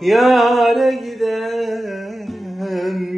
Yare gidem,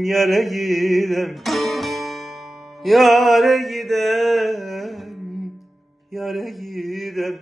yare gidem Yare gidem, yare gidem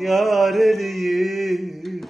Yareliyim,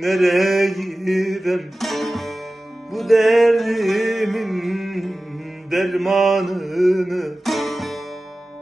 nereye gidem Bu derdimin dermanını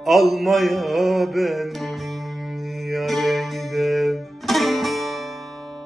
Almaya ben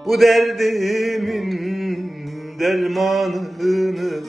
bu derdimin dermanını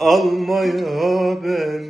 almaya ben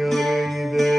yare gidem.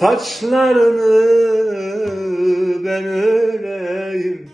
Saçlarını ben öreyim.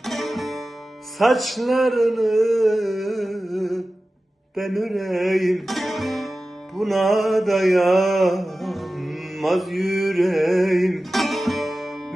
Saçlarını ben öreyim. Buna dayanmaz yüreğim.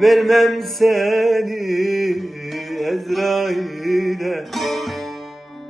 Vermem seni Ezrail'e.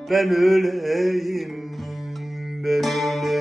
Ben öleyim Ben öleyim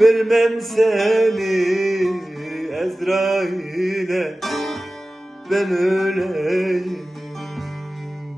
Vermem seni Ezrail'e. Ben öleyim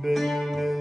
Ben öleyim.